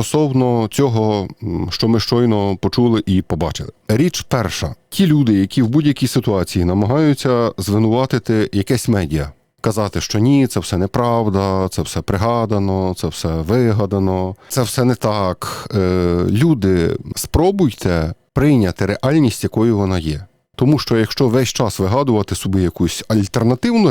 Стосовно цього, що ми щойно почули і побачили. Річ перша: ті люди, які в будь-якій ситуації намагаються звинуватити якесь медіа, казати, що ні, це все неправда, це все пригадано, це все вигадано, це все не так. Е, люди, спробуйте прийняти реальність, якою вона є. Тому що якщо весь час вигадувати собі якусь альтернативну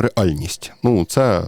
реальність, ну це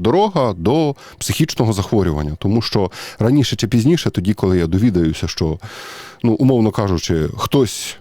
дорога до психічного захворювання. Тому що раніше чи пізніше, тоді, коли я довідаюся, що, ну, умовно кажучи, хтось.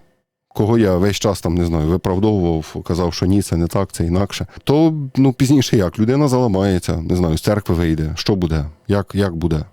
Кого я весь час там не знаю, виправдовував, казав, що ні, це не так, це інакше. То ну пізніше як людина заламається, не знаю, з церкви вийде, що буде, як, як буде.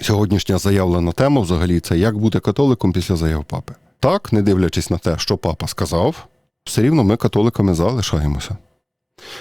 Сьогоднішня заявлена тема взагалі це як бути католиком після заяв папи. Так, не дивлячись на те, що папа сказав, все рівно ми католиками залишаємося.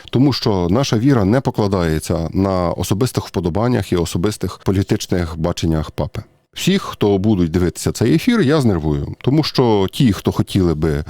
Тому що наша віра не покладається на особистих вподобаннях і особистих політичних баченнях папи. Всіх, хто будуть дивитися цей ефір, я знервую. Тому що ті, хто хотіли би,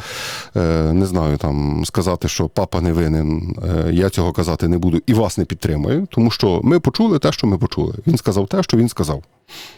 е, не знаю, там сказати, що папа не винен, е, я цього казати не буду і вас не підтримую, тому що ми почули те, що ми почули. Він сказав те, що він сказав.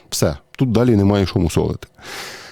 Все, тут далі немає що мусолити.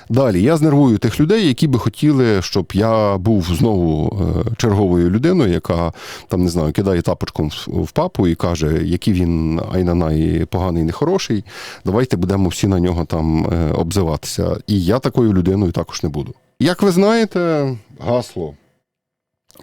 Далі я знервую тих людей, які би хотіли, щоб я був знову е, черговою людиною, яка там не знаю, кидає тапочком в- папу і каже, який він айнанай поганий, нехороший. Давайте будемо всі на нього там е, обзиватися. І я такою людиною також не буду. Як ви знаєте, гасло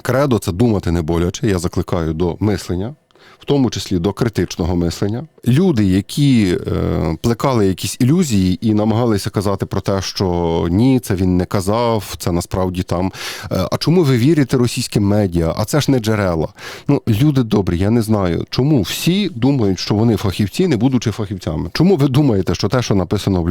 кредо це думати не боляче. Я закликаю до мислення. В тому числі до критичного мислення. Люди, які е, плекали якісь ілюзії і намагалися казати про те, що ні, це він не казав, це насправді там. Е, а чому ви вірите російським медіа? А це ж не джерела. Ну, люди добрі, я не знаю, чому всі думають, що вони фахівці, не будучи фахівцями. Чому ви думаєте, що те, що написано в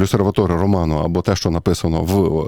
Люсерваторі Романо, або те, що написано в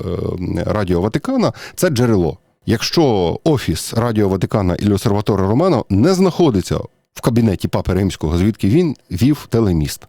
е, Радіо Ватикана, це джерело? Якщо офіс Радіо Ватикана і Люсерваторі Романо не знаходиться в кабінеті Папи Римського, звідки він вів телеміст.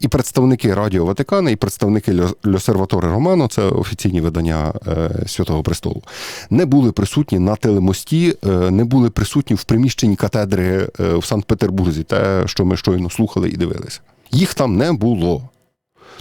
І представники Радіо Ватикана, і представники Льо- Льосерватори Романо, це офіційні видання е, Святого Престолу, не були присутні на телемості, е, не були присутні в приміщенні катедри е, в Санкт-Петербурзі, те, що ми щойно слухали і дивилися. Їх там не було.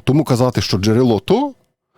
Тому казати, що джерело то,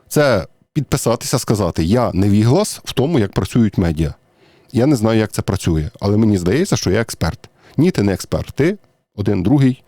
це підписатися, сказати: я невіглас в тому, як працюють медіа. Я не знаю, як це працює, але мені здається, що я експерт. Ні, ти не експерт. Ти один, другий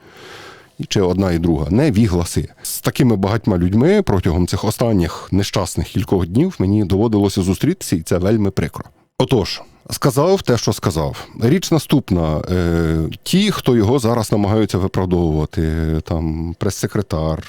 чи одна і друга. Не вігласи. З такими багатьма людьми протягом цих останніх нещасних кількох днів мені доводилося зустрітися, і це вельми прикро. Отож, сказав те, що сказав. Річ наступна: Е, ті, хто його зараз намагаються виправдовувати, там прес-секретар,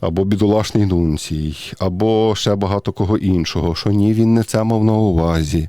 або бідолашний нунцій, або ще багато кого іншого, що ні, він не це мав на увазі,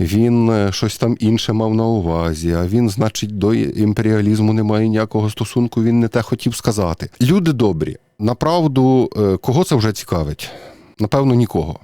він е, щось там інше мав на увазі, а він, значить, до імперіалізму не має ніякого стосунку, він не те хотів сказати. Люди добрі, направду, е, кого це вже цікавить? Напевно, нікого.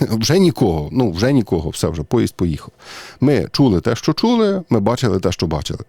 Вже нікого, ну вже нікого, все вже поїзд поїхав. Ми чули те, що чули, ми бачили те, що бачили.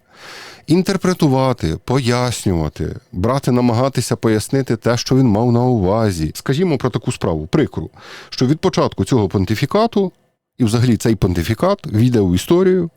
Інтерпретувати, пояснювати, брати, намагатися пояснити те, що він мав на увазі. Скажімо про таку справу, прикру, що від початку цього понтифікату, і взагалі цей понтифікат війде в історію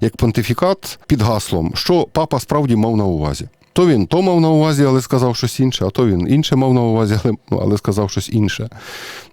як понтифікат під гаслом, що папа справді мав на увазі. То він то мав на увазі, але сказав щось інше, а то він інше мав на увазі, але, але сказав щось інше.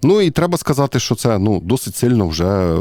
Ну і треба сказати, що це ну, досить сильно вже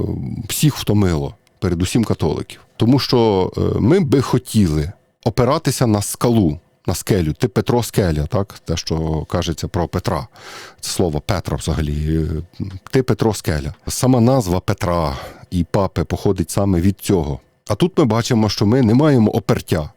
всіх втомило, передусім католиків. Тому що е, ми би хотіли опиратися на скалу, на скелю. Ти Петро Скеля, так? Те, що кажеться про Петра. Це слово Петра взагалі. Е, Ти Петро Скеля. Сама назва Петра і папи походить саме від цього. А тут ми бачимо, що ми не маємо опертя.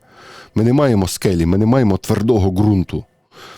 Ми не маємо скелі, ми не маємо твердого ґрунту.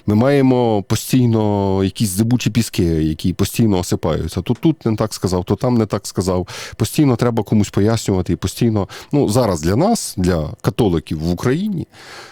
Ми маємо постійно якісь зибучі піски, які постійно осипаються. То тут не так сказав, то там не так сказав. Постійно треба комусь пояснювати, і постійно, ну зараз для нас, для католиків в Україні,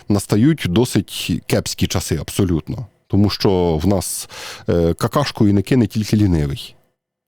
настають досить кепські часи, абсолютно. Тому що в нас е, какашкою не кине тільки лінивий.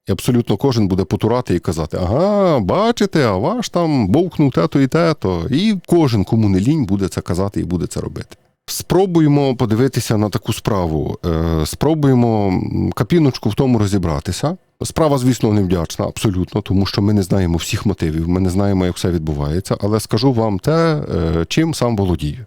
І абсолютно кожен буде потурати і казати: ага, бачите, а ваш там бовкнув тето і тето. І кожен, кому не лінь, буде це казати і буде це робити. Спробуємо подивитися на таку справу. Е, Спробуємо капіночку в тому розібратися. Справа, звісно, невдячна, абсолютно, тому що ми не знаємо всіх мотивів, ми не знаємо, як все відбувається, але скажу вам те, е, чим сам володію.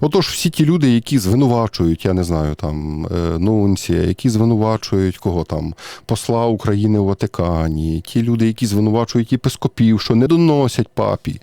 Отож, всі ті люди, які звинувачують, я не знаю, там е, нунція, які звинувачують кого там, посла України у Ватикані, ті люди, які звинувачують єпископів, що не доносять папі.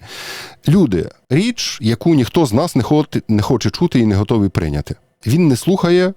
Люди, річ, яку ніхто з нас не хоче, не хоче чути і не готовий прийняти. Він не слухає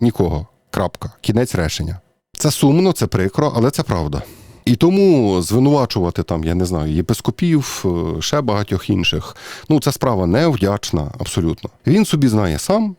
нікого. Крапка. Кінець речення. Це сумно, це прикро, але це правда. І тому звинувачувати там, я не знаю, єпископів, е, ще багатьох інших. Ну, це справа невдячна, абсолютно. Він собі знає сам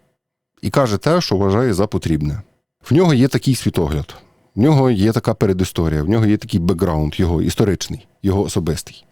і каже те, що вважає за потрібне. В нього є такий світогляд, в нього є така передісторія, в нього є такий бекграунд, його історичний, його особистий.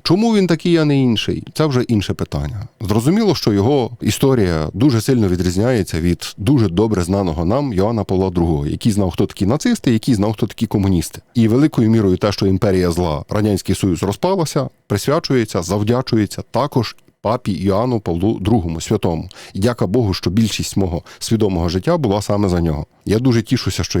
Чому він такий, а не інший? Це вже інше питання. Зрозуміло, що його історія дуже сильно відрізняється від дуже добре знаного нам Йоанна Павла II, який знав, хто такі нацисти, який знав, хто такі комуністи. І великою мірою те, що імперія зла, радянський союз розпалася, присвячується, завдячується також. Папі Іоанну Павлу II святому. І дяка Богу, що більшість мого свідомого життя була саме за нього. Я дуже тішуся, що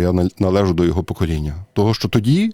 я на- належу до його покоління. Того, що тоді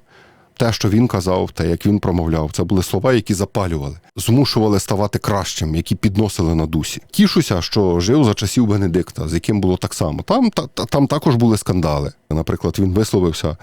те, що він казав, те, як він промовляв, це були слова, які запалювали, змушували ставати кращим, які підносили на дусі. Тішуся, що жив за часів Бенедикта, з яким було так само. Там, та, та- там також були скандали. Наприклад, він висловився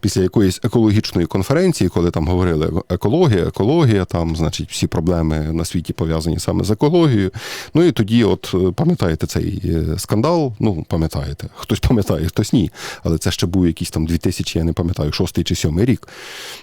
після якоїсь екологічної конференції, коли там говорили екологія, екологія, там, значить, всі проблеми на світі пов'язані саме з екологією. Ну і тоді, от е, пам'ятаєте цей е, скандал? Ну, пам'ятаєте, хтось пам'ятає, хтось ні. Але це ще був якийсь там 2000, я не пам'ятаю, шостий чи сьомий рік.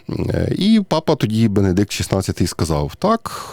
Е, І папа тоді Бенедикт XVI сказав: так.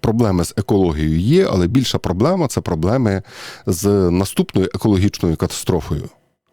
Проблеми з екологією є, але більша проблема це проблеми з наступною екологічною катастрофою.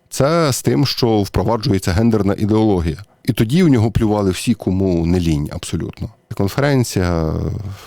Це з тим, що впроваджується гендерна ідеологія. І тоді в нього плювали всі, кому не лінь, абсолютно. Конференція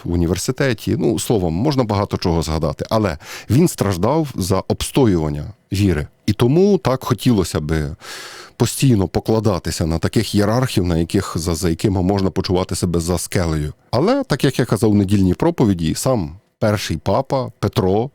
в університеті, ну словом, можна багато чого згадати, але він страждав за обстоювання віри. І тому так хотілося би постійно покладатися на таких ієрархів, на яких за, за якими можна почувати себе за скелею. Але так як я казав в недільній проповіді, сам перший папа Петро,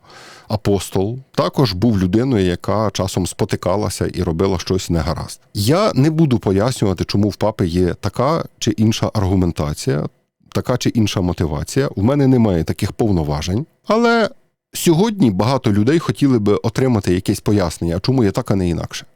апостол, також був людиною, яка часом спотикалася і робила щось негаразд. Я не буду пояснювати, чому в папи є така чи інша аргументація, така чи інша мотивація. У мене немає таких повноважень, але. Сьогодні багато людей хотіли би отримати якесь пояснення, чому є так, а не інакше.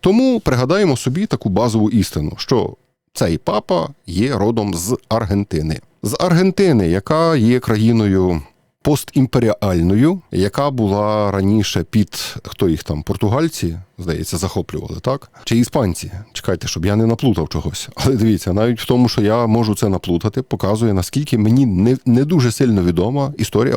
Тому пригадаємо собі таку базову істину, що цей папа є родом з Аргентини. З Аргентини, яка є країною постімперіальною, яка була раніше під хто їх там, португальці, здається, захоплювали, так? Чи іспанці? Чекайте, щоб я не наплутав чогось. Але дивіться, навіть в тому, що я можу це наплутати, показує, наскільки мені не, не дуже сильно відома історія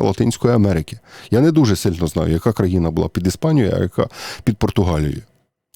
Латинської Америки. Я не дуже сильно знаю, яка країна була під Іспанією, а яка під Португалією.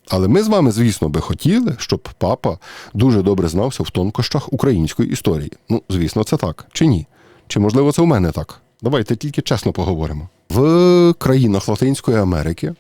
Але ми з вами, звісно, би хотіли, щоб папа дуже добре знався в тонкощах української історії. Ну, звісно, це так. Чи ні? Чи можливо це в мене так? Давайте тільки чесно поговоримо. В країнах Латинської Америки,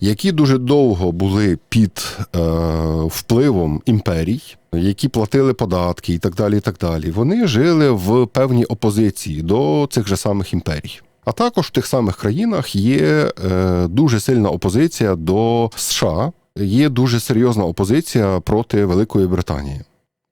які дуже довго були під е, впливом імперій, які платили податки і так далі, і так далі, вони жили в певній опозиції до цих же самих імперій. А також в тих самих країнах є е, дуже сильна опозиція до США, є дуже серйозна опозиція проти Великої Британії.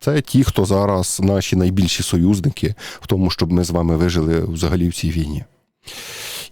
Це ті, хто зараз наші найбільші союзники в тому, щоб ми з вами вижили взагалі в цій війні.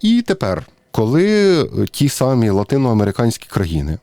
І тепер, коли ті самі латиноамериканські країни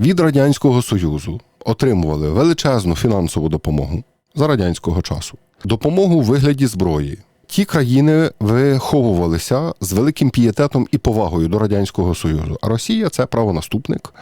від Радянського Союзу отримували величезну фінансову допомогу за радянського часу, допомогу у вигляді зброї. Ті країни виховувалися з великим пієтетом і повагою до Радянського Союзу. А Росія це правонаступник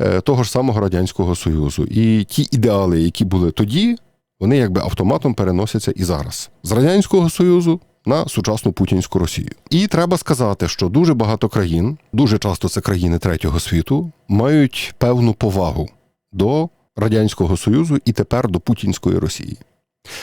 е, того ж самого Радянського Союзу. І ті ідеали, які були тоді, вони якби автоматом переносяться і зараз. З Радянського Союзу на сучасну путінську Росію. І треба сказати, що дуже багато країн, дуже часто це країни третього світу, мають певну повагу до Радянського Союзу і тепер до путінської Росії.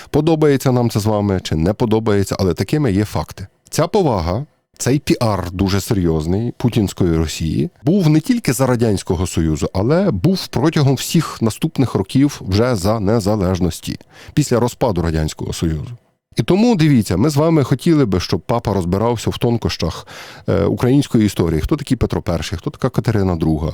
Подобається нам це з вами чи не подобається, але такими є факти. Ця повага, цей піар дуже серйозний путінської Росії був не тільки за радянського союзу, але був протягом всіх наступних років вже за незалежності після розпаду радянського союзу. І тому дивіться, ми з вами хотіли би, щоб папа розбирався в тонкощах е, української історії. Хто такий Петро І, хто така Катерина II,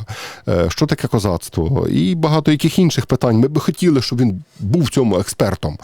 е, що таке козацтво і багато яких інших питань. Ми би хотіли, щоб він був в цьому експертом,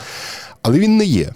але він не є.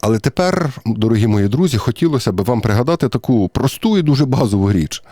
Але тепер, дорогі мої друзі, хотілося б вам пригадати таку просту і дуже базову річ.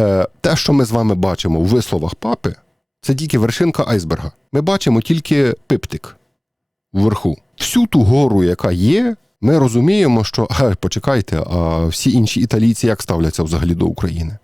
Е, Те, що ми з вами бачимо у висловах папи, це тільки вершинка айсберга. Ми бачимо тільки пиптик вверху. Всю ту гору, яка є, ми розуміємо, що «Ге, почекайте, а всі інші італійці як ставляться взагалі до України.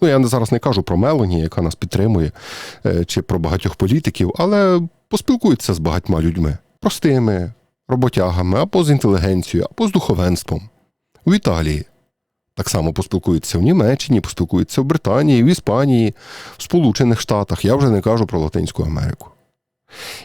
Ну, я зараз не кажу про Мелоні, яка нас підтримує, е, чи про багатьох політиків, але поспілкуються з багатьма людьми, простими роботягами, або з інтелігенцією, або з духовенством. В Італії так само поспілкуються в Німеччині, поспілкуються в Британії, в Іспанії, в Сполучених Штатах. Я вже не кажу про Латинську Америку.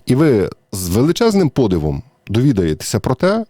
І ви з величезним подивом довідаєтеся про те,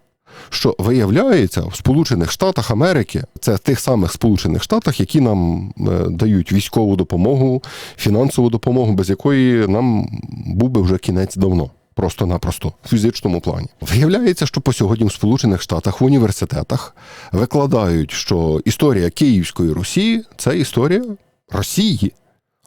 що виявляється в Сполучених Штатах Америки, це в тих самих Сполучених Штатах, які нам е, дають військову допомогу, фінансову допомогу, без якої нам був би вже кінець давно. Просто-напросто в фізичному плані. Виявляється, що по сьогодні в Сполучених Штатах в університетах викладають, що історія Київської Русі це історія Росії.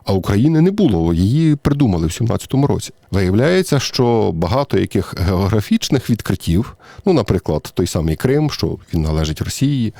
А України не було, її придумали в 17-му році. Виявляється, що багато яких географічних відкриттів, ну, наприклад, той самий Крим, що він належить Росії,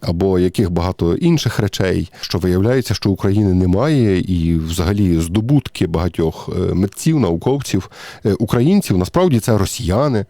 або яких багато інших речей, що виявляється, що України немає, і взагалі здобутки багатьох е, митців, науковців, е, українців насправді це росіяни.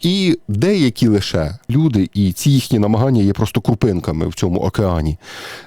І деякі лише люди, і ці їхні намагання є просто крупинками в цьому океані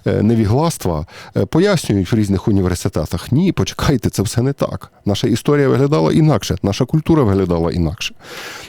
е, невігластва, е, пояснюють в різних університетах. Ні, почекайте, це все не так. Наша історія виглядала інакше, наша культура виглядала інакше,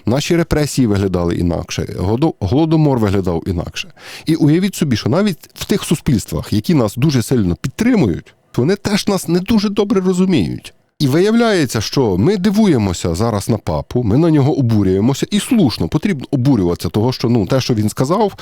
наші репресії виглядали інакше, голодомор виглядав інакше. І уявіть собі, що навіть в тих суспільствах, які нас дуже сильно підтримують, вони теж нас не дуже добре розуміють. І виявляється, що ми дивуємося зараз на папу, ми на нього обурюємося, і слушно потрібно обурюватися, того що ну те, що він сказав,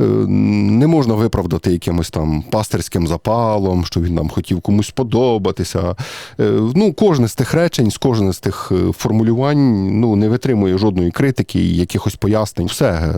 е, не можна виправдати якимось там пастирським запалом, що він нам хотів комусь сподобатися. Е, Ну, кожне з тих речень, з кожне з тих е, формулювань ну не витримує жодної критики і якихось пояснень. Все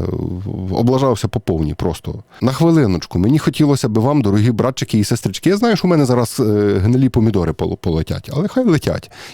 облажався по повній просто. На хвилиночку, мені хотілося би вам, дорогі братчики і сестрички. Я знаю, що в мене зараз гнилі помідори полетять, але хай летять.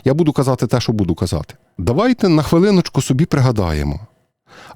Я буду казати те, що буду казати. Давайте на хвилиночку собі пригадаємо.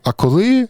А коли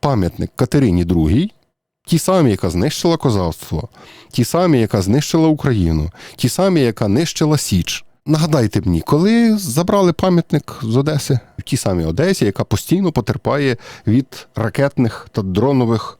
пам'ятник Катерині II, ті самі, яка знищила козацтво, ті самі, яка знищила Україну, ті самі, яка нищила Січ. Нагадайте мені, коли забрали пам'ятник з Одеси, в тій самій Одесі, яка постійно потерпає від ракетних та дронових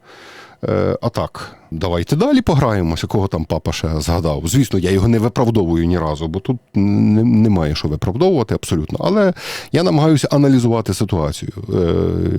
е, атак. Давайте далі пограємося, кого там папа ще згадав. Звісно, я його не виправдовую ні разу, бо тут немає що виправдовувати абсолютно. Але я намагаюся аналізувати ситуацію е,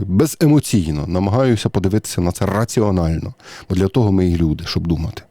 беземоційно, намагаюся подивитися на це раціонально. Бо для того ми і люди, щоб думати,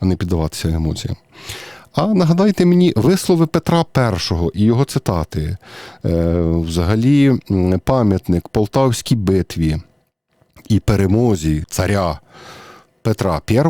а не піддаватися емоціям. А нагадайте мені вислови Петра І і його цитати. Е, взагалі, пам'ятник Полтавській битві і перемозі царя Петра І,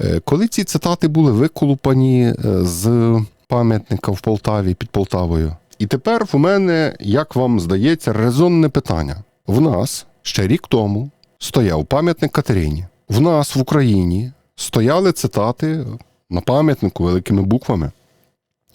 е, коли ці цитати були виколупані е, з пам'ятника в Полтаві під Полтавою. І тепер в мене, як вам здається, резонне питання. В нас ще рік тому стояв пам'ятник Катерині. В нас в Україні стояли цитати на пам'ятнику великими буквами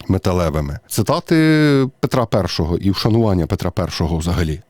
металевими. Цитати Петра І і вшанування Петра І взагалі.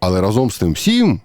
Але разом з тим всім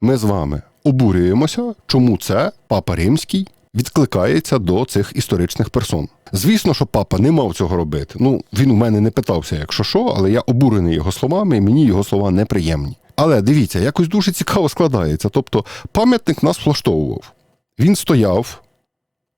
ми з вами обурюємося, чому це папа Римський відкликається до цих історичних персон. Звісно, що папа не мав цього робити. Ну, він у мене не питався, якщо що, але я обурений його словами, і мені його слова неприємні. Але дивіться, якось дуже цікаво складається. Тобто, пам'ятник нас влаштовував. Він стояв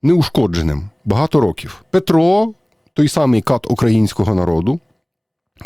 неушкодженим багато років. Петро, той самий кат українського народу,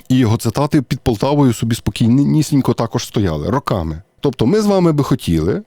і його цитати під Полтавою собі спокійнісінько також стояли роками. Тобто, ми з вами би хотіли,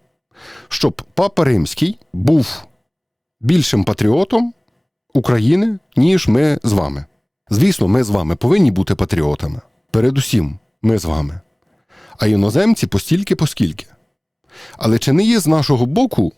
щоб Папа Римський був більшим патріотом України, ніж ми з вами. Звісно, ми з вами повинні бути патріотами. Передусім, ми з вами. А іноземці постільки поскільки. Але чи не є з нашого боку,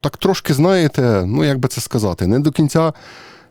так трошки, знаєте, ну як би це сказати, не до кінця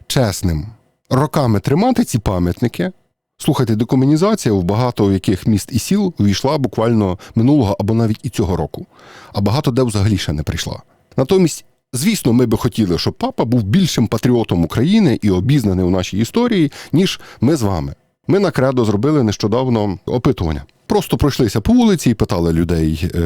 чесним. Роками тримати ці пам'ятники. Слухайте, декомунізація в багато яких міст і сіл увійшла буквально минулого або навіть і цього року, а багато де взагалі ще не прийшла. Натомість, звісно, ми би хотіли, щоб папа був більшим патріотом України і обізнаний у нашій історії, ніж ми з вами. Ми на кредо зробили нещодавно опитування. Просто пройшлися по вулиці і питали людей е,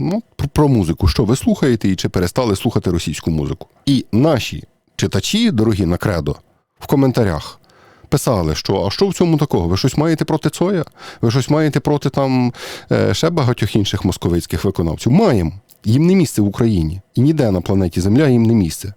ну, про, музику, що ви слухаєте, і чи перестали слухати російську музику. І наші читачі, дорогі на кредо, в коментарях писали, що а що в цьому такого? Ви щось маєте проти Цоя? Ви щось маєте проти там е, ще багатьох інших московицьких виконавців? Маємо. Їм не місце в Україні. І ніде на планеті Земля їм не місце.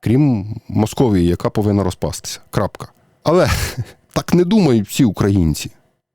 Крім Московії, яка повинна розпастися. Крапка. Але так не думають всі українці.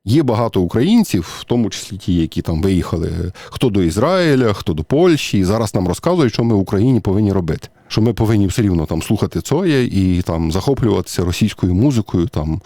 Є багато українців, в тому числі ті, які там виїхали хто до Ізраїля, хто до Польщі, і зараз нам розказують, що ми в Україні повинні робити. Що ми повинні все рівно там слухати Цоя і там захоплюватися російською музикою, там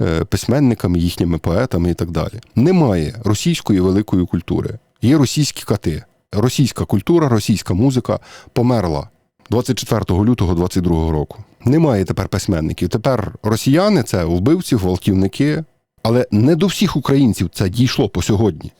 е, письменниками, їхніми поетами і так далі. Немає російської великої культури. Є російські кати. Російська культура, російська музика померла 24 лютого 22 року. Немає тепер письменників. Тепер росіяни це вбивці, гвалтівники. Але не до всіх українців це дійшло по сьогодні.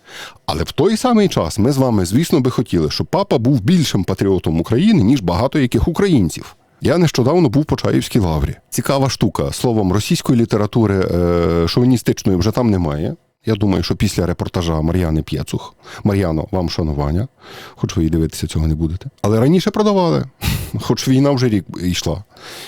Але в той самий час ми з вами, звісно, би хотіли, щоб папа був більшим патріотом України, ніж багато яких українців. Я нещодавно був по Чаївській лаврі. Цікава штука. Словом, російської літератури е, шовіністичної вже там немає. Я думаю, що після репортажа Мар'яни П'єцух, Мар'яно, вам шанування, хоч ви і дивитися цього не будете. Але раніше продавали, хоч війна вже рік йшла.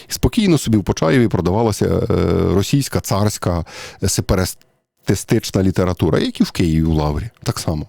І спокійно собі в Почаєві продавалася е, російська царська сепаратистична література, як і в Києві у Лаврі. Так само.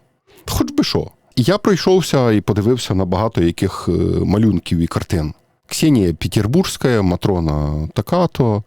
Хоч би що. І я пройшовся і подивився на багато яких е, малюнків і картин. Ксенія Петербурзька, Матрона Такато,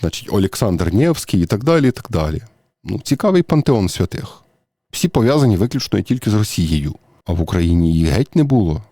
значить, Олександр Невський і так далі. і так далі. Ну, цікавий пантеон святих. Всі пов'язані виключно і тільки з Росією, а в Україні її геть не було.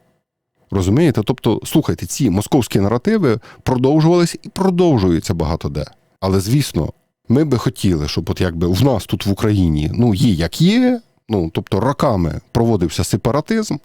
Розумієте? Тобто, слухайте, ці московські наративи продовжувалися і продовжуються багато де. Але звісно, ми би хотіли, щоб от якби в нас тут в Україні ну, є як є. Ну, тобто роками проводився сепаратизм,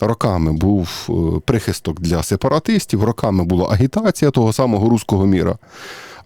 роками був е, прихисток для сепаратистів, роками була агітація того самого руського міра.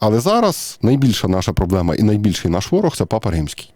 Але зараз найбільша наша проблема і найбільший наш ворог це папа римський.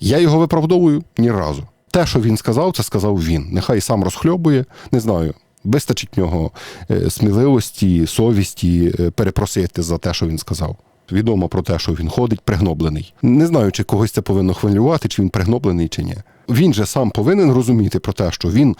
Я його виправдовую ні разу. Те, що він сказав, це сказав він. Нехай сам розхльобує, не знаю. Вистачить в нього е, сміливості, совісті е, перепросити за те, що він сказав. Відомо про те, що він ходить пригноблений. Не знаю, чи когось це повинно хвилювати, чи він пригноблений, чи ні. Він же сам повинен розуміти про те, що він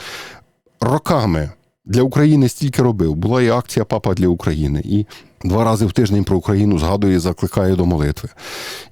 роками для України стільки робив. Була і акція Папа для України. І Два рази в тиждень про Україну згадує, закликає до молитви.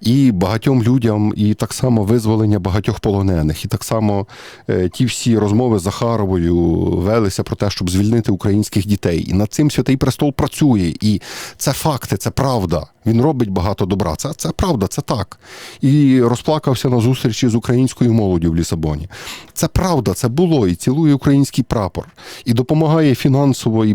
І багатьом людям, і так само визволення багатьох полонених, і так само е, ті всі розмови з Захаровою велися про те, щоб звільнити українських дітей. І над цим святий престол працює. І це факти, це правда. Він робить багато добра. Це, це правда, це так. І розплакався на зустрічі з українською молоддю в Лісабоні. Це правда, це було і цілує український прапор, і допомагає фінансово і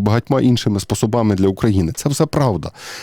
багатьма іншими способами для України. Це все правда.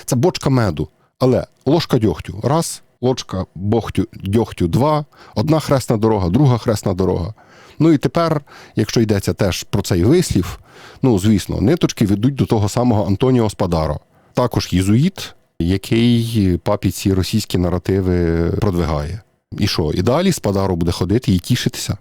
Це бочка меду. Але ложка дьогтю раз, ложка бохтю, дьогтю два, одна хресна дорога, друга хресна дорога. Ну і тепер, якщо йдеться теж про цей вислів, ну звісно, ниточки ведуть до того самого Антоніо Спадаро, також єзуїт, який папі ці російські наративи продвигає. І що? І далі Спадаро буде ходити і тішитися.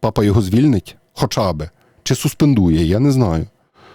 Папа його звільнить, хоча би, чи суспендує, я не знаю.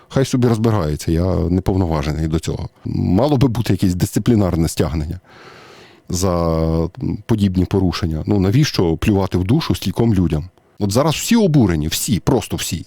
Хай собі розбирається, я не повноважений до цього. Мало би бути якесь дисциплінарне стягнення за подібні порушення. Ну навіщо плювати в душу стільком людям? От зараз всі обурені, всі, просто всі.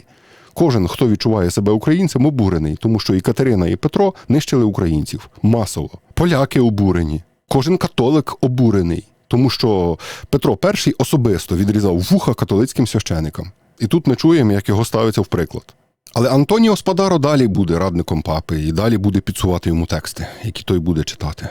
Кожен, хто відчуває себе українцем, обурений, тому що і Катерина, і Петро нищили українців масово. Поляки обурені, кожен католик обурений, тому що Петро І особисто відрізав вуха католицьким священикам. І тут ми чуємо, як його ставиться в приклад. Але Антоніо Спадаро далі буде радником папи і далі буде підсувати йому тексти, які той буде читати.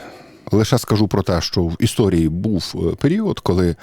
Лише скажу про те, що в історії був е, період, коли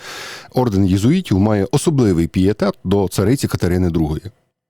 орден єзуїтів має особливий пієтет до цариці Катерини II.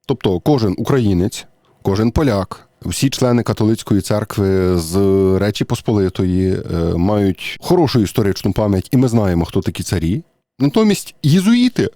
Тобто кожен українець, кожен поляк, всі члени католицької церкви з Речі Посполитої е, мають хорошу історичну пам'ять, і ми знаємо, хто такі царі. Натомість єзуїти,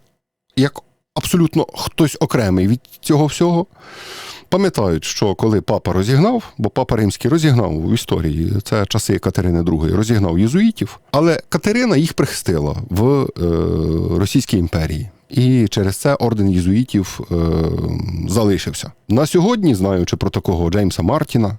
як абсолютно хтось окремий від цього всього, пам'ятають, що коли папа розігнав, бо папа римський розігнав в історії, це часи Катерини II, розігнав єзуїтів, але Катерина їх прихистила в е, Російській імперії. І через це орден єзуїтів е, залишився. На сьогодні, знаючи про такого Джеймса Мартіна,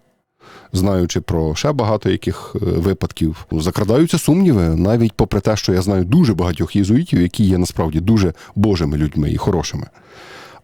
знаючи про ще багато яких е, випадків, закрадаються сумніви, навіть попри те, що я знаю дуже багатьох єзуїтів, які є насправді дуже божими людьми і хорошими.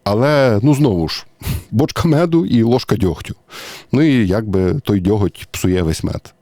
Але ну знову ж, бочка меду і ложка дьогтю. Ну і якби той дьоготь псує весь мед.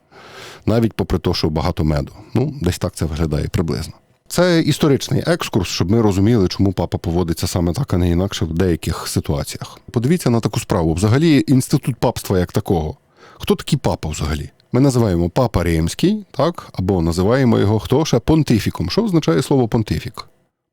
Навіть попри те, що багато меду. Ну, десь так це виглядає приблизно. Це історичний екскурс, щоб ми розуміли, чому папа поводиться саме так, а не інакше в деяких ситуаціях. Подивіться на таку справу. Взагалі, інститут папства як такого. Хто такий папа взагалі? Ми називаємо папа римський, так, або називаємо його хто ще понтифіком. Що означає слово понтифік?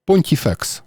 Понтіфекс.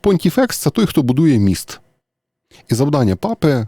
Понтіфекс це той, хто будує міст. І завдання папи,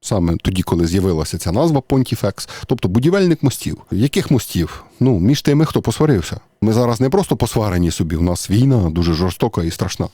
саме тоді, коли з'явилася ця назва Понтіфекс, тобто будівельник мостів. Яких мостів? Ну, між тими, хто посварився. Ми зараз не просто посварені собі, у нас війна дуже жорстока і страшна.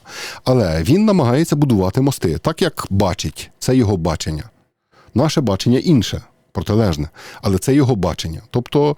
Але він намагається будувати мости, так як бачить, це його бачення. Наше бачення інше, протилежне, але це його бачення. Тобто,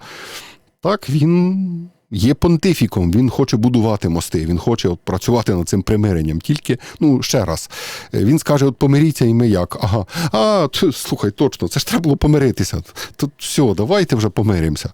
так, він є понтифіком, він хоче будувати мости, він хоче от працювати над цим примиренням. Тільки, ну, ще раз, е, він скаже: от помиріться, і ми як? Ага, а, т, слухай, точно, це ж треба було помиритися. Тут все, давайте вже помиримося.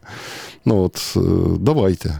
Ну от, е, давайте.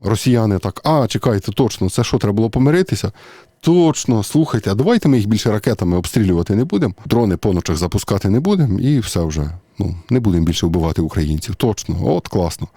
Росіяни так, а, чекайте, точно, це що, треба було помиритися? Точно, слухайте, а давайте ми їх більше ракетами обстрілювати не будемо, дрони по ночах запускати не будемо, і все вже. Ну, не будемо більше вбивати українців. Точно, от класно.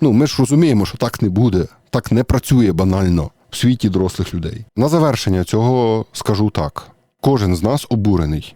Ну, ми ж розуміємо, що так не буде, так не працює банально в світі дорослих людей. На завершення цього скажу так: кожен з нас обурений,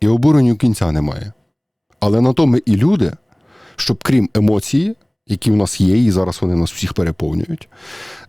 і обуренню кінця немає. Але на то ми і люди, щоб крім емоції, які в нас є, і зараз вони нас всіх переповнюють,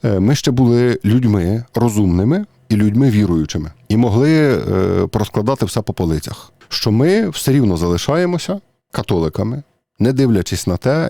е, ми ще були людьми розумними і людьми віруючими, і могли е, порозкладати все по полицях. Що ми все рівно залишаємося католиками, не дивлячись на те,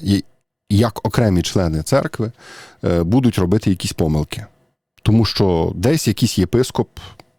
як окремі члени церкви е, будуть робити якісь помилки. Тому що десь якийсь єпископ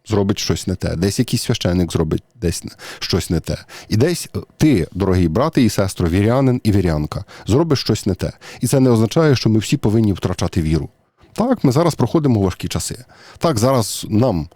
зробить щось не те, десь якийсь священник зробить десь щось не те. І десь е, ти, дорогий брати і сестро, вірянин і вірянка, зробиш щось не те. І це не означає, що ми всі повинні втрачати віру. Так, ми зараз проходимо важкі часи. Так, зараз нам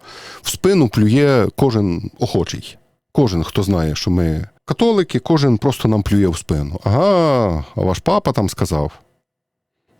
в спину плює кожен охочий. Кожен, хто знає, що ми католики, кожен просто нам плює в спину. Ага, а ваш папа там сказав.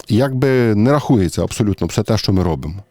Якби не рахується абсолютно все те, що ми робимо.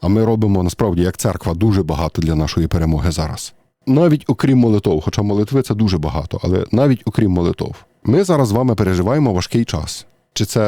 А ми робимо насправді як церква дуже багато для нашої перемоги зараз. Навіть окрім молитов, хоча молитви це дуже багато, але навіть окрім молитов, ми зараз з вами переживаємо важкий час. Чи це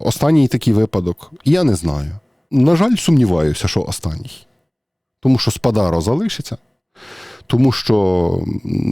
останній такий випадок? Я не знаю. На жаль, сумніваюся, що останній. Тому що Спадаро залишиться, тому що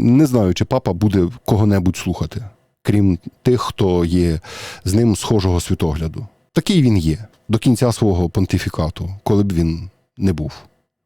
не знаю, чи папа буде кого-небудь слухати, крім тих, хто є з ним схожого світогляду. Такий він є до кінця свого понтифікату, коли б він не був.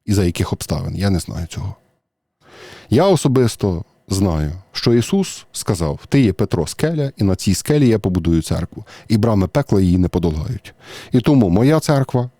І за яких обставин, я не знаю цього. Я особисто знаю, що Ісус сказав: Ти є Петро скеля, і на цій скелі я побудую церкву, і брами пекла її не подолають. І тому моя церква,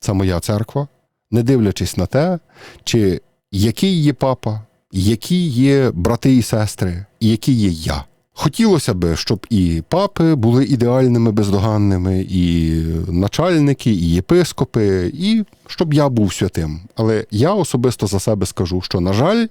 це моя церква, не дивлячись на те, чи який є папа, які є брати і сестри, і який є я. Хотілося би, щоб і папи були ідеальними, бездоганними, і начальники, і єпископи, і щоб я був святим. Але я особисто за себе скажу, що, на жаль,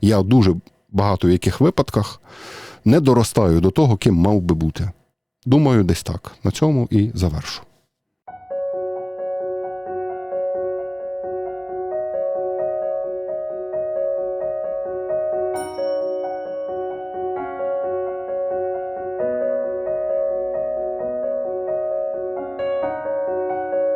я дуже багато в яких випадках не доростаю до того, ким мав би бути. Думаю, десь так. На цьому і завершу.